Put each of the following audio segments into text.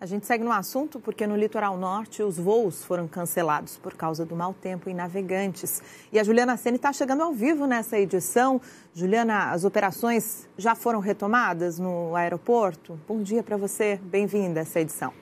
A gente segue no assunto porque no litoral norte os voos foram cancelados por causa do mau tempo em navegantes. E a Juliana Sene está chegando ao vivo nessa edição. Juliana, as operações já foram retomadas no aeroporto? Bom dia para você, bem-vinda a essa edição.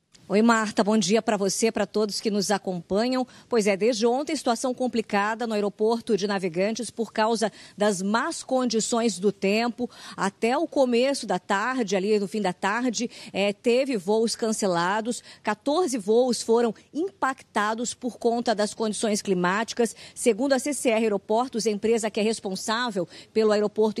Oi, Marta, bom dia para você, para todos que nos acompanham. Pois é, desde ontem, situação complicada no aeroporto de Navegantes por causa das más condições do tempo. Até o começo da tarde, ali no fim da tarde, é, teve voos cancelados. 14 voos foram impactados por conta das condições climáticas. Segundo a CCR Aeroportos, empresa que é responsável pelo Aeroporto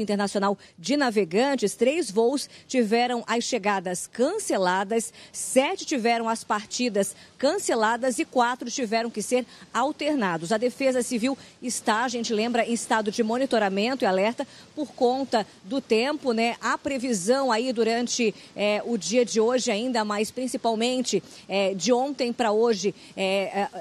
Internacional de Navegantes, três voos tiveram as chegadas canceladas, sete tiveram tiveram as partidas canceladas e quatro tiveram que ser alternados. A Defesa Civil está, a gente lembra, em estado de monitoramento e alerta por conta do tempo, né? A previsão aí durante é, o dia de hoje ainda, mas principalmente é, de ontem para hoje, é,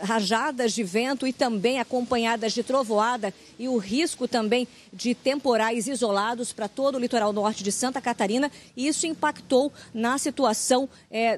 rajadas de vento e também acompanhadas de trovoada e o risco também de temporais isolados para todo o litoral norte de Santa Catarina. Isso impactou na situação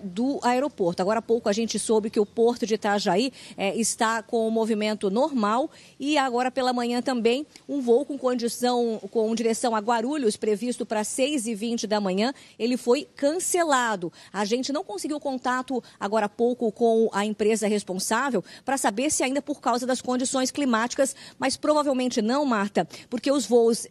do aeroporto porto. Agora há pouco a gente soube que o porto de Itajaí é, está com o movimento normal e agora pela manhã também um voo com condição, com direção a Guarulhos, previsto para 6h20 da manhã, ele foi cancelado. A gente não conseguiu contato agora há pouco com a empresa responsável para saber se ainda por causa das condições climáticas, mas provavelmente não, Marta, porque os voos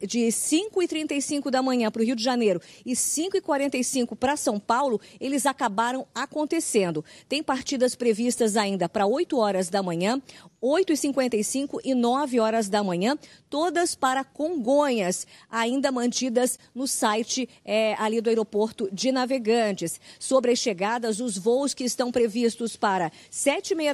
de 5h35 da manhã para o Rio de Janeiro e 5h45 para São Paulo, eles acabaram acontecendo. Tem partidas previstas ainda para 8 horas da manhã, 8h55 e 9 horas da manhã, todas para Congonhas, ainda mantidas no site é, ali do aeroporto de Navegantes. Sobre as chegadas, os voos que estão previstos para 7 e meia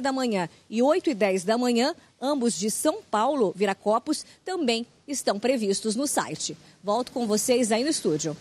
da manhã e 8 e 10 da manhã, ambos de São Paulo, Viracopos, também estão previstos no site. Volto com vocês aí no estúdio.